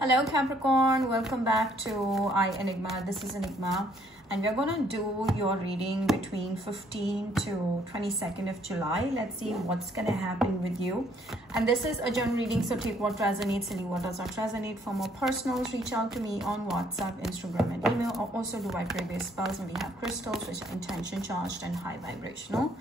Hello Capricorn, welcome back to I Enigma. This is Enigma and we're gonna do your reading between 15 to 22nd of July. Let's see what's gonna happen with you. And this is a general reading, so take what resonates and what does not resonate. For more personals, reach out to me on WhatsApp, Instagram, and email. Or also do vibrate-based spells, and we have crystals which are intention charged and high vibrational.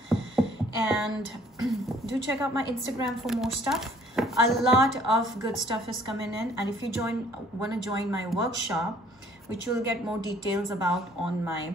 And do check out my Instagram for more stuff. A lot of good stuff is coming in, and if you join, want to join my workshop which you'll get more details about on my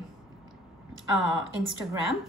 uh, Instagram.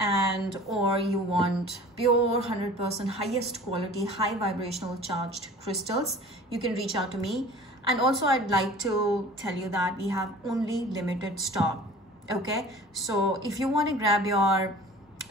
And or you want pure 100% highest quality high vibrational charged crystals you can reach out to me. And also I'd like to tell you that we have only limited stock okay? So if you want to grab your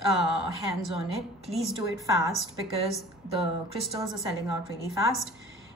uh, hands on it. Please do it fast because the crystals are selling out really fast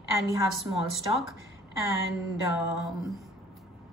and we have small stock. And um,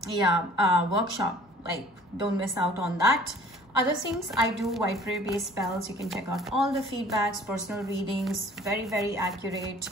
yeah uh, workshop like don't miss out on that. Other things i do white prayer based spells. You can check out all the feedbacks personal readings very very accurate.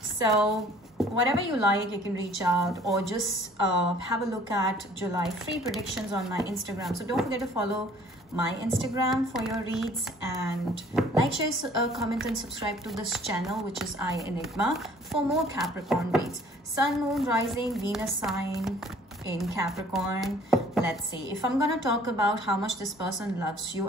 So whatever you like you can reach out or just uh, have a look at july free predictions on my instagram. So don't forget to follow my instagram for your reads and like share uh, comment and subscribe to this channel which is i enigma for more capricorn reads sun moon rising venus sign in Capricorn. Let's see. If I'm going to talk about how much this person loves you,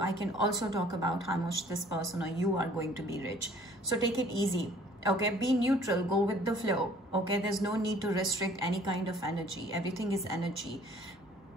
I can also talk about how much this person or you are going to be rich. So take it easy. Okay, be neutral, go with the flow. Okay, there's no need to restrict any kind of energy. Everything is energy.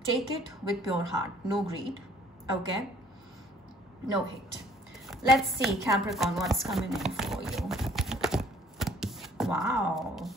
Take it with pure heart, no greed. Okay, no hate. Let's see, Capricorn, what's coming in for you. Wow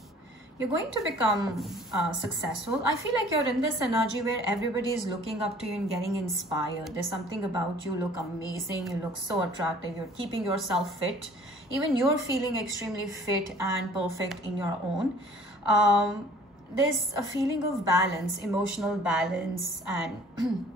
you're going to become uh, successful. I feel like you're in this energy where everybody is looking up to you and getting inspired. There's something about you look amazing. You look so attractive. You're keeping yourself fit. Even you're feeling extremely fit and perfect in your own. Um, there's a feeling of balance, emotional balance, and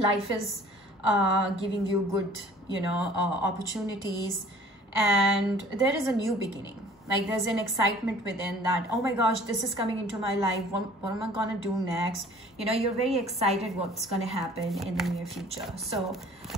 life is uh, giving you good, you know, uh, opportunities. And there is a new beginning. Like there's an excitement within that oh my gosh this is coming into my life. What, what am i gonna do next? You know you're very excited what's gonna happen in the near future. So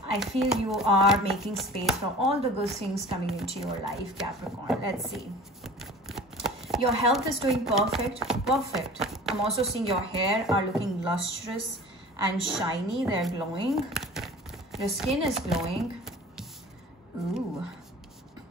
i feel you are making space for all the good things coming into your life capricorn. Let's see. Your health is doing perfect. Perfect. I'm also seeing your hair are looking lustrous and shiny they're glowing. Your skin is glowing. Ooh.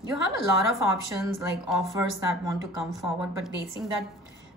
You have a lot of options like offers that want to come forward but they think that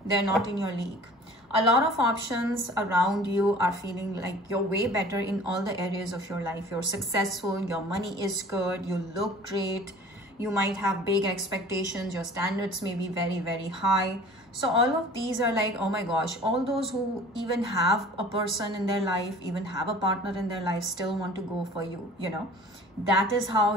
they're not in your league. A lot of options around you are feeling like you're way better in all the areas of your life. You're successful your money is good you look great. You might have big expectations your standards may be very very high so all of these are like oh my gosh all those who even have a person in their life even have a partner in their life still want to go for you you know? That is how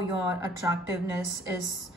your attractiveness is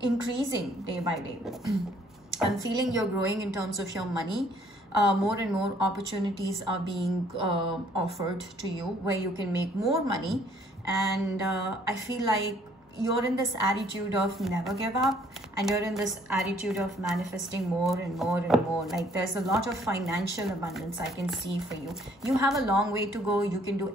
increasing day by day. I'm feeling you're growing in terms of your money. Uh, more and more opportunities are being uh, offered to you where you can make more money. And uh, i feel like you're in this attitude of never give up and you're in this attitude of manifesting more and more and more. Like there's a lot of financial abundance i can see for you. You have a long way to go. You can do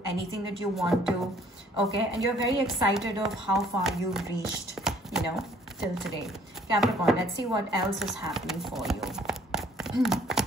anything that you want to okay? And you're very excited of how far you've reached you know till today. Capricorn let's see what else is happening for you.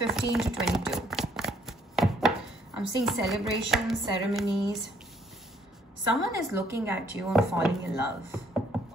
15 to 22 i'm seeing celebrations ceremonies someone is looking at you and falling in love.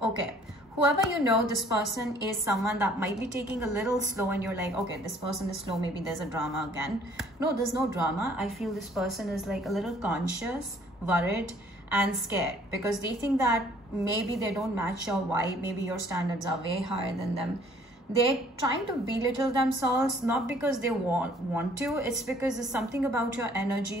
Okay whoever you know this person is someone that might be taking a little slow and you're like okay this person is slow maybe there's a drama again. No there's no drama. I feel this person is like a little conscious worried and scared because they think that maybe they don't match your vibe maybe your standards are way higher than them they're trying to belittle themselves not because they want want to it's because there's something about your energy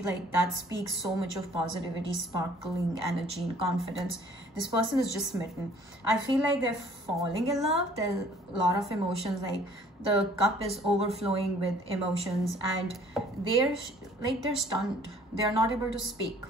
like that speaks so much of positivity sparkling energy and confidence. This person is just smitten. I feel like they're falling in love. There's a lot of emotions like the cup is overflowing with emotions and they're like they're stunned. They're not able to speak.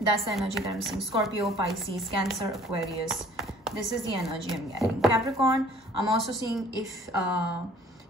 That's the energy that i'm seeing. Scorpio pisces cancer aquarius this is the energy i'm getting capricorn i'm also seeing if uh,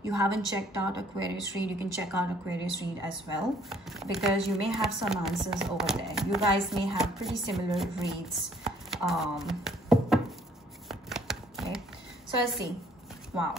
you haven't checked out Aquarius read, you can check out Aquarius read as well because you may have some answers over there. You guys may have pretty similar reads. Um, okay, so let's see. Wow.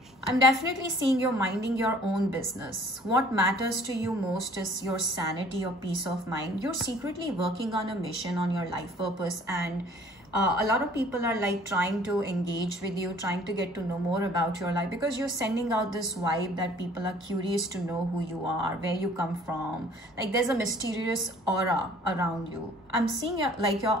I'm definitely seeing you're minding your own business. What matters to you most is your sanity or peace of mind. You're secretly working on a mission on your life purpose and uh, a lot of people are like trying to engage with you trying to get to know more about your life because you're sending out this vibe that people are curious to know who you are where you come from like there's a mysterious aura around you i'm seeing your, like your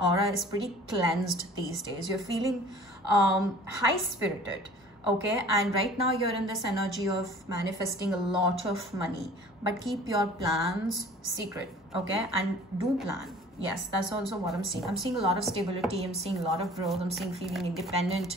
aura is pretty cleansed these days you're feeling um, high spirited okay and right now you're in this energy of manifesting a lot of money but keep your plans secret okay? And do plan. Yes that's also what i'm seeing. I'm seeing a lot of stability i'm seeing a lot of growth i'm seeing feeling independent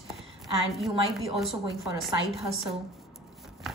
and you might be also going for a side hustle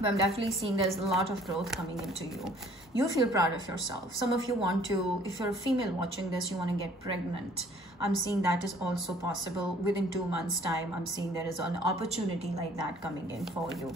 but i'm definitely seeing there's a lot of growth coming into you you feel proud of yourself some of you want to if you're a female watching this you want to get pregnant I'm seeing that is also possible within two months time. I'm seeing there is an opportunity like that coming in for you.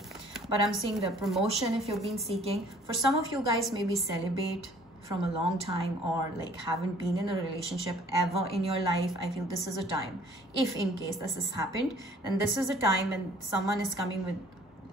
But I'm seeing the promotion if you've been seeking. For some of you guys, maybe celibate from a long time or like haven't been in a relationship ever in your life i feel this is a time if in case this has happened then this is a time when someone is coming with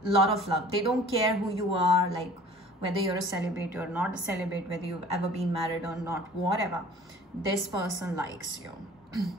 a lot of love they don't care who you are like whether you're a celibate or not a celibate whether you've ever been married or not whatever this person likes you.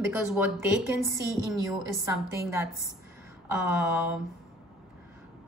Because what they can see in you is something that's uh,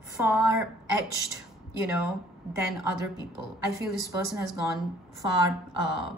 far etched you know than other people. I feel this person has gone far uh,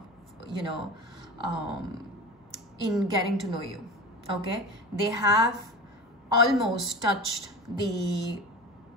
you know um, in getting to know you okay? They have almost touched the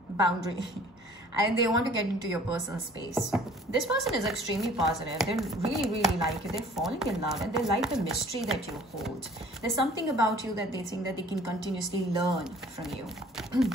boundary and they want to get into your personal space. This person is extremely positive. They really, really like you. They're falling in love and they like the mystery that you hold. There's something about you that they think that they can continuously learn from you.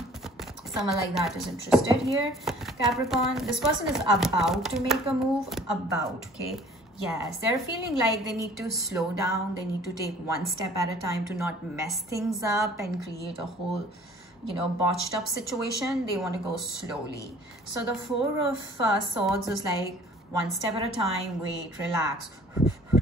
Someone like that is interested here, Capricorn. This person is about to make a move. About, okay? Yes, they're feeling like they need to slow down. They need to take one step at a time to not mess things up and create a whole you know botched up situation they want to go slowly. So the four of uh, swords is like one step at a time wait relax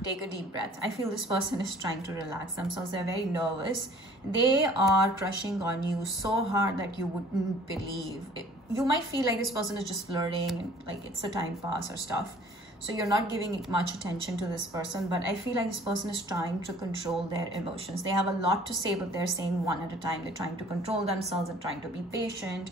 take a deep breath. I feel this person is trying to relax themselves. They're very nervous. They are crushing on you so hard that you wouldn't believe it. you might feel like this person is just flirting like it's a time pass or stuff so you're not giving much attention to this person but i feel like this person is trying to control their emotions. They have a lot to say but they're saying one at a time. They're trying to control themselves. And trying to be patient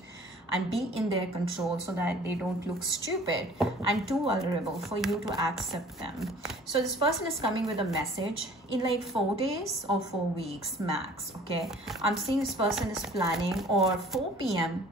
and be in their control so that they don't look stupid and too vulnerable for you to accept them. So this person is coming with a message in like four days or four weeks max okay? I'm seeing this person is planning or 4 p.m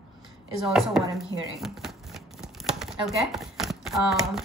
is also what i'm hearing okay? Um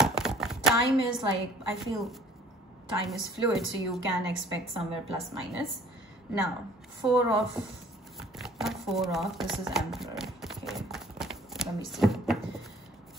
time is like i feel time is fluid so you can expect somewhere plus minus. Now four of not four of this is emperor okay let me see.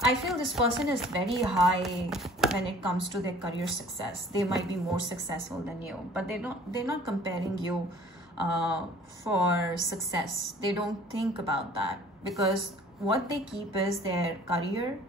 I feel this person is very high when it comes to their career success. They might be more successful than you but they don't they're not comparing you uh, for success. They don't think about that because what they keep is their career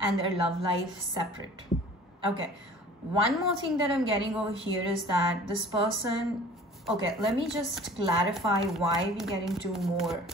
and their love life separate okay. One more thing that i'm getting over here is that this person okay let me just clarify why we get into more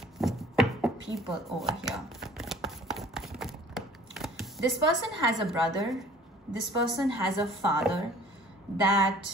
people over here. This person has a brother. This person has a father that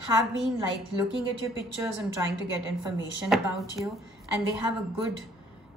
have been like looking at your pictures and trying to get information about you and they have a good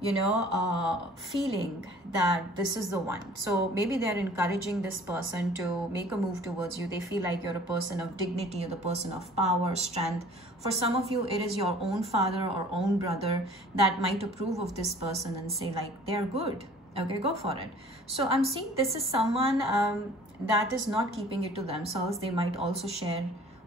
you know uh, feeling that this is the one. So maybe they're encouraging this person to make a move towards you. They feel like you're a person of dignity you're the person of power strength. For some of you it is your own father or own brother that might approve of this person and say like they're good. Okay go for it. So i'm seeing this is someone um, that is not keeping it to themselves. They might also share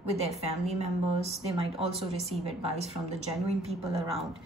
with their family members. They might also receive advice from the genuine people around.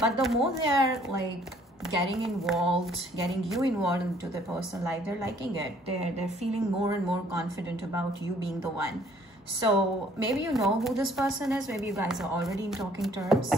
But the more they're like getting involved getting you involved into their personal life they're liking it. They're they're feeling more and more confident about you being the one. So maybe you know who this person is. Maybe you guys are already in talking terms.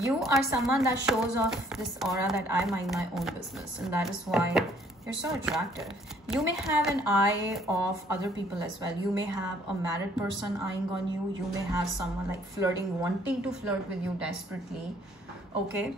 You are someone that shows off this aura that I mind my own business. And that is why you're so attractive. You may have an eye of other people as well. You may have a married person eyeing on you. You may have someone like flirting, wanting to flirt with you desperately. Okay.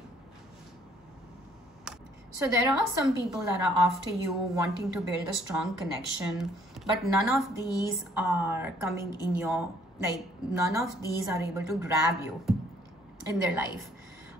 So there are some people that are after you wanting to build a strong connection, but none of these are coming in your, like none of these are able to grab you in their life.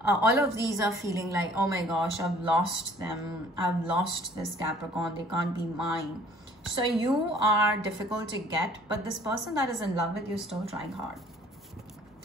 Uh, all of these are feeling like, oh my gosh, I've lost them. I've lost this Capricorn. They can't be mine. So you are difficult to get, but this person that is in love with you is still trying hard.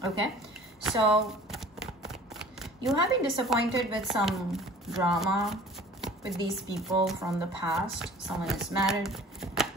Okay. So you have been disappointed with some drama with these people from the past. Someone is married.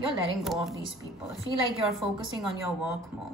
You're letting go of these people. I feel like you're focusing on your work more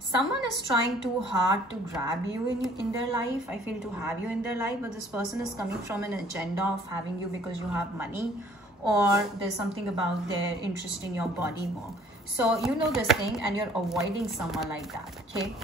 someone is trying too hard to grab you in, in their life. I feel to have you in their life but this person is coming from an agenda of having you because you have money or there's something about their interest in your body more. So you know this thing and you're avoiding someone like that okay?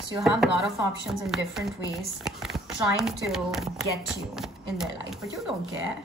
So you have a lot of options in different ways trying to get you in their life but you don't care.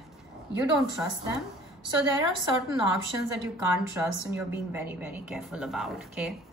You don't trust them. So there are certain options that you can't trust and you're being very very careful about okay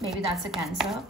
maybe that's a cancer.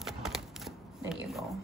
There you go.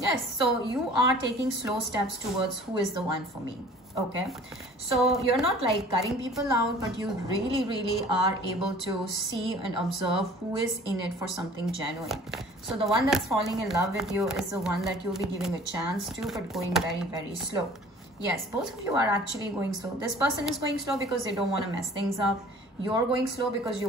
Yes so you are taking slow steps towards who is the one for me okay? So you're not like cutting people out but you really really are able to see and observe who is in it for something genuine. So the one that's falling in love with you is the one that you'll be giving a chance to but going very very slow. Yes both of you are actually going slow. This person is going slow because they don't want to mess things up. You're going slow because you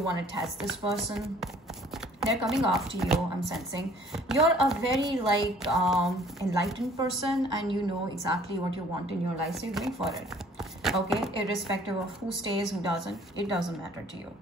want to test this person they're coming after you i'm sensing. You're a very like um enlightened person and you know exactly what you want in your life so you're going for it. Okay? Irrespective of who stays who doesn't it doesn't matter to you.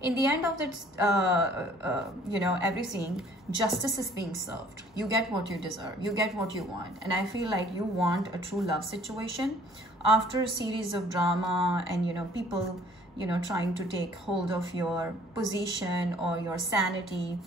In the end of this uh, uh, you know everything justice is being served. You get what you deserve. You get what you want. And i feel like you want a true love situation. After a series of drama and you know people you know trying to take hold of your position or your sanity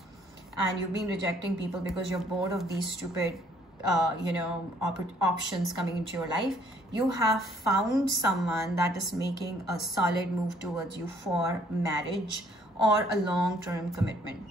and you've been rejecting people because you're bored of these stupid uh, you know op options coming into your life you have found someone that is making a solid move towards you for marriage or a long-term commitment.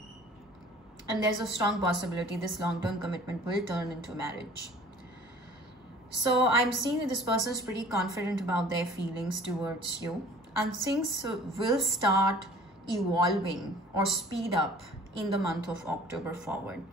And there's a strong possibility this long-term commitment will turn into marriage. So i'm seeing that this person is pretty confident about their feelings towards you and things will start evolving or speed up in the month of October forward.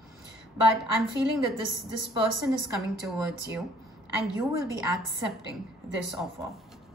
But I'm feeling that this, this person is coming towards you and you will be accepting this offer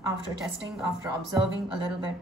after testing, after observing a little bit.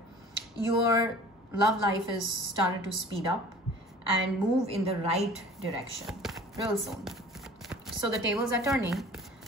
Your love life is started to speed up and move in the right direction real soon. So the tables are turning.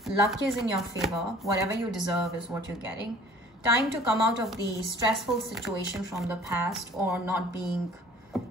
Luck is in your favor. Whatever you deserve is what you're getting time to come out of the stressful situation from the past or not being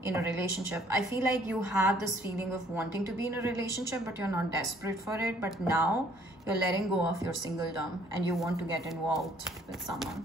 in a relationship. I feel like you have this feeling of wanting to be in a relationship but you're not desperate for it. But now you're letting go of your singledom and you want to get involved with someone.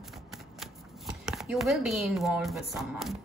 You will be involved with someone.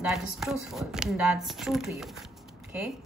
That is truthful and that's true to you. Okay?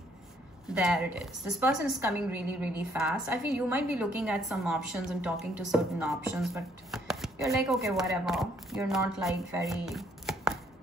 There it is. This person is coming really really fast. I feel you might be looking at some options and talking to certain options but you're like okay whatever. You're not like very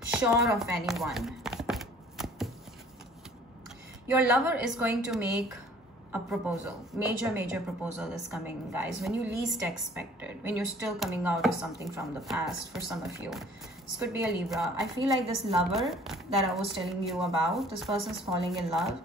sure of anyone. Your lover is going to make a proposal. Major major proposal is coming guys. When you least expect it. When you're still coming out of something from the past for some of you. This could be a libra. I feel like this lover that i was telling you about this person's falling in love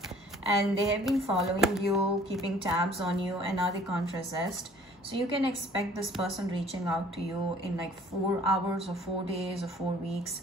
and they have been following you keeping tabs on you and now they can't resist so you can expect this person reaching out to you in like four hours or four days or four weeks.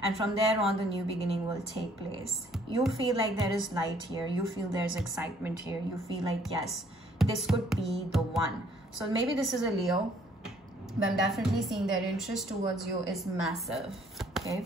And from there on the new beginning will take place. You feel like there is light here. You feel there's excitement here. You feel like yes this could be the one. So maybe this is a leo. But i'm definitely seeing their interest towards you is massive. Okay?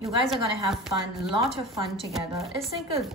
You guys are gonna have fun lot of fun together. It's like a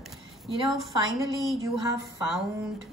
you know finally you have found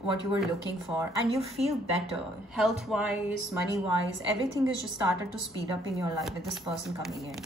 what you were looking for and you feel better health wise money wise everything is just started to speed up in your life with this person coming in.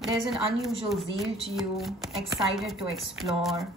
There's an unusual zeal to you excited to explore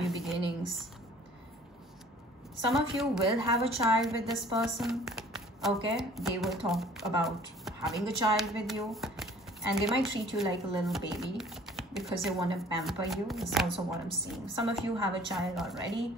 new beginnings. Some of you will have a child with this person. Okay, they will talk about having a child with you and they might treat you like a little baby because they want to pamper you. That's also what I'm seeing. Some of you have a child already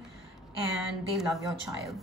and they love your child.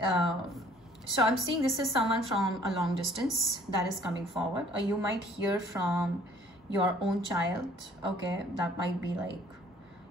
Um, so I'm seeing this is someone from a long distance that is coming forward or you might hear from your own child. Okay, that might be like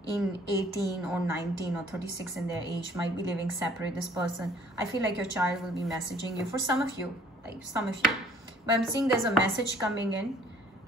in 18 or 19 or 36 in their age might be living separate this person i feel like your child will be messaging you for some of you like some of you but i'm seeing there's a message coming in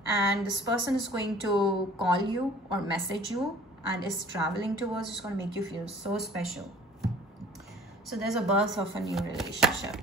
and this person is going to call you or message you and is traveling towards it's going to make you feel so special. So there's a birth of a new relationship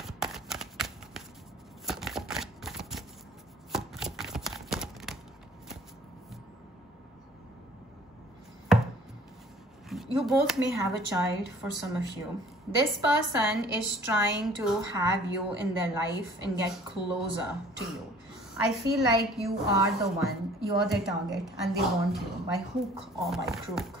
have a child for some of you. This person is trying to have you in their life and get closer to you. I feel like you are the one, you are their target and they want you by hook or by crook.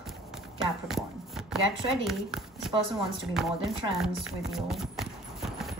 Capricorn, get ready. This person wants to be more than friends with you.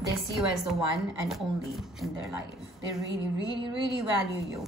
They see you as the one and only in their life. They really, really, really value you.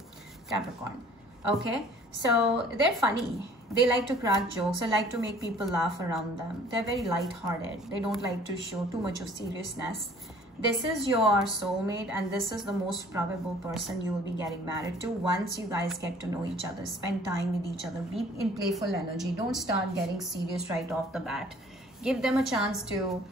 Capricorn. Okay, so they're funny they like to crack jokes. They like to make people laugh around them. They're very light-hearted. They don't like to show too much of seriousness. This is your soulmate and this is the most probable person you will be getting married to once you guys get to know each other. Spend time with each other. Be in playful energy. Don't start getting serious right off the bat. Give them a chance to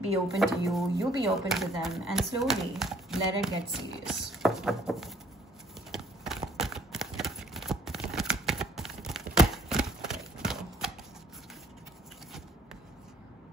be open to you. You be open to them and slowly let it get serious.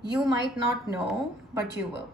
You might not know, but you will.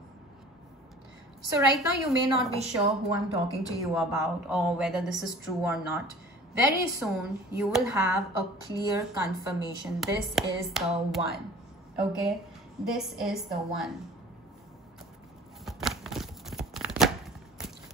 So right now you may not be sure who I'm talking to you about or whether this is true or not. Very soon you will have a clear confirmation. This is the one. Okay. This is the one.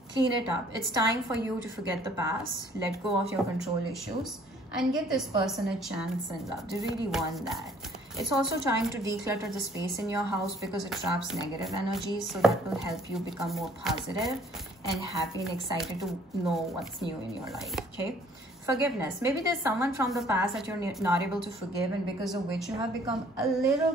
Clean it up. It's time for you to forget the past. Let go of your control issues and give this person a chance in love. Do you really want that? It's also time to declutter the space in your house because it traps negative energies. So that will help you become more positive and happy and excited to know what's new in your life. Okay. Forgiveness. Maybe there's someone from the past that you're not able to forgive and because of which you have become a little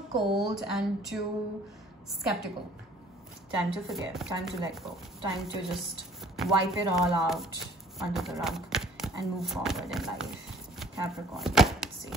cold and too skeptical. Time to forgive. Time to let go. Time to just wipe it all out under the rug and move forward in life. Capricorn. Let's see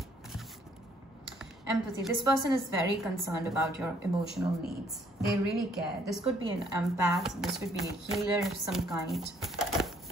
empathy. This person is very concerned about your emotional needs. They really care. This could be an empath this could be a healer of some kind.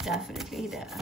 Definitely there.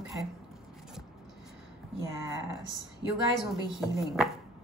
Okay. Yes. You guys will be healing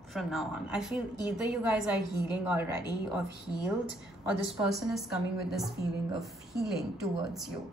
from now on. I feel either you guys are healing already or healed or this person is coming with this feeling of healing towards you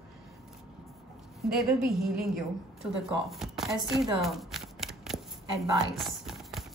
they will be healing you to the core. I see the advice.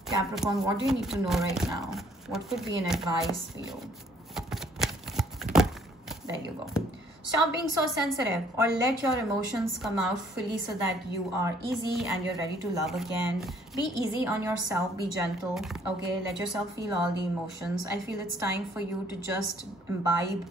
Capricorn, what do you need to know right now? What could be an advice for you? There you go. Stop being so sensitive or let your emotions come out fully so that you are easy and you're ready to love again. Be easy on yourself. Be gentle. Okay, let yourself feel all the emotions. I feel it's time for you to just imbibe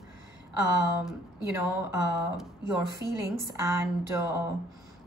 um, you know, uh, your feelings and uh,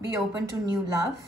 be open to new love.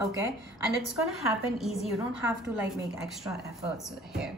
Okay. And it's going to happen easy. You don't have to like make extra efforts here.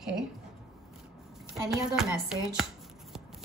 Okay. Any other message?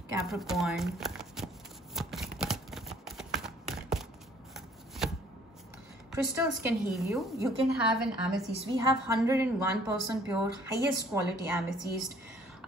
Capricorn. crystals can heal you you can have an amethyst we have 101% pure highest quality amethyst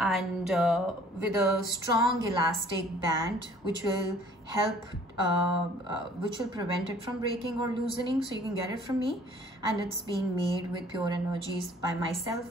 and uh, with a strong elastic band which will help uh, uh, which will prevent it from breaking or loosening so you can get it from me. And it's being made with pure energies by myself.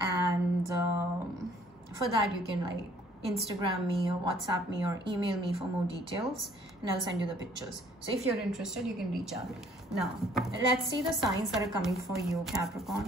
And um, for that you can like instagram me or whatsapp me or email me for more details and i'll send you the pictures. So if you're interested you can reach out. Now let's see the signs that are coming for you capricorn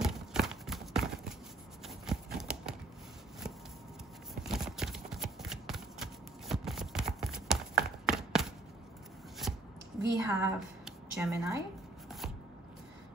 we have Gemini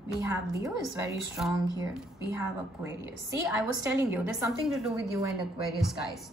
we have Leo is very strong here. We have Aquarius. See, I was telling you, there's something to do with you and Aquarius, guys.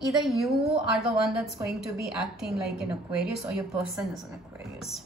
Either you are the one that's going to be acting like an Aquarius or your person is an Aquarius.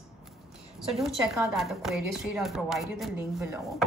So do check out that Aquarius read. I'll provide you the link below.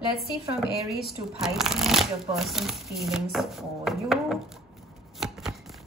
Let's see from Aries to Pisces, your person's feelings for you.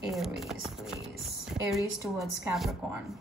Aries, please. Aries towards Capricorn.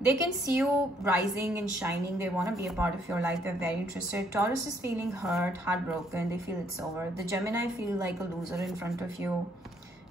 They can see you rising and shining. They want to be a part of your life. They're very interested. Taurus is feeling hurt, heartbroken. They feel it's over. The Gemini feel like a loser in front of you.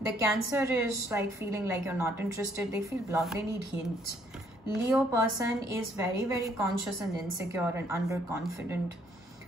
The Cancer is like feeling like you're not interested. They feel blocked. They need hint. Leo person is very, very conscious and insecure and underconfident.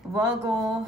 Virgo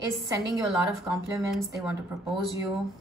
is sending you a lot of compliments. They want to propose you.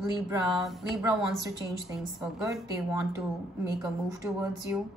Libra. Libra wants to change things for good. They want to make a move towards you.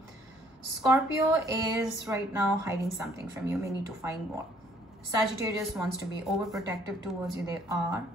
Scorpio is right now hiding something from you. May need to find more. Sagittarius wants to be overprotective towards you. They are.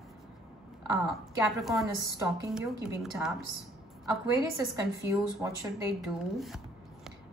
Uh, Capricorn is stalking you, keeping tabs. Aquarius is confused. What should they do?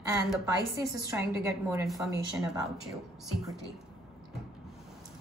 And the Pisces is trying to get more information about you secretly.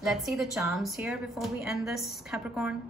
Let's see the charms here before we end this, Capricorn.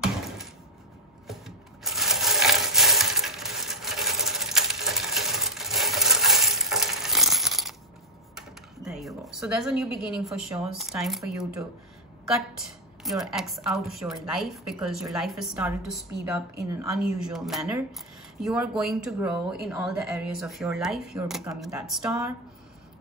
So there's a new beginning for sure. It's time for you to cut your ex out of your life because your life is starting to speed up in an unusual manner. You are going to grow in all the areas of your life. You're becoming that star.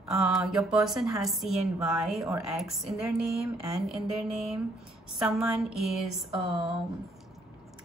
Uh, your person has C and Y or X in their name and in their name. Someone is um,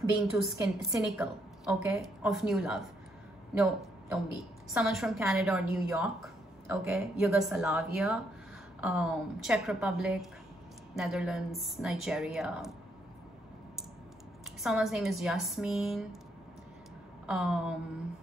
being too skin cynical okay of new love. No don't be. Someone from Canada or New York okay? Yugoslavia um, Czech Republic, Netherlands, Nigeria. Someone's name is Yasmin. Um,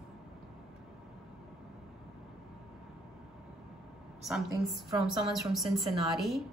something's from someone's from Cincinnati.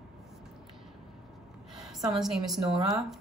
Someone's name is Nora,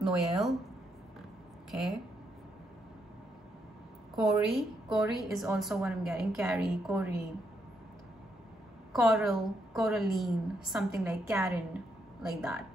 Noel. Okay. Corey. Corey is also what I'm getting. Carrie, Corey. Coral, Coraline, something like Karen, like that.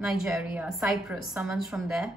Nigeria, Cyprus, someone's from there.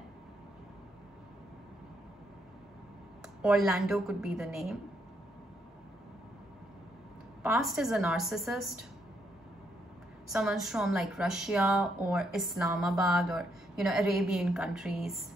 Orlando could be the name. Past is a narcissist. Someone's from like Russia or Islamabad or, you know, Arabian countries.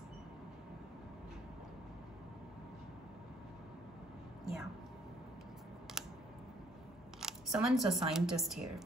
Someone's a scientist here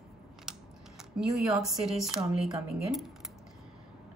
New York City is strongly coming in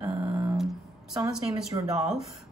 um, someone's name is Rodolph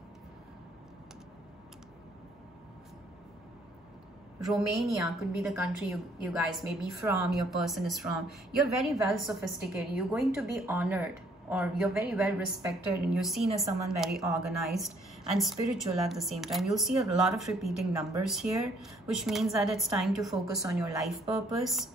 Romania could be the country you, you guys may be from, your person is from. You're very well sophisticated. You're going to be honored or you're very well respected and you're seen as someone very organized and spiritual at the same time. You'll see a lot of repeating numbers here, which means that it's time to focus on your life purpose.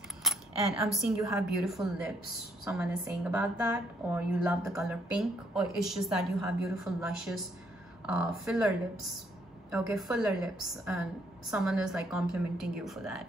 And I'm seeing you have beautiful lips. Someone is saying about that. Or you love the color pink. Or it's just that you have beautiful, luscious uh, filler lips. Okay, fuller lips. And someone is like complimenting you for that.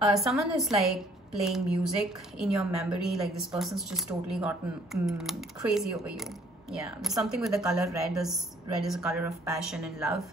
Uh, someone is like playing music in your memory. Like this person's just totally gotten mm, crazy over you. Yeah something with the color red is red is a color of passion and love.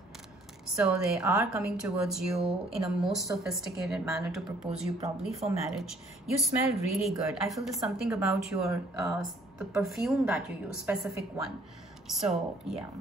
So they are coming towards you in a most sophisticated manner to propose you probably for marriage. You smell really good. I feel there's something about your uh, the perfume that you use specific one. So yeah.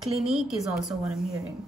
Clinique is also what i'm hearing.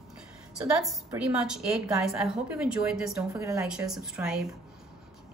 So that's pretty much it guys. I hope you've enjoyed this. Don't forget to like share subscribe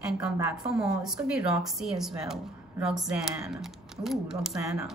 and come back for more. This could be roxy as well. Roxanne. Ooh, roxana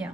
yeah.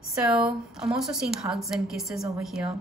So i'm also seeing hugs and kisses over here.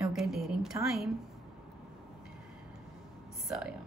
Okay dating time. So yeah.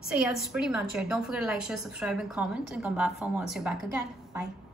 So yeah that's pretty much it. Don't forget to like share subscribe and comment and come back for more. See you back again. Bye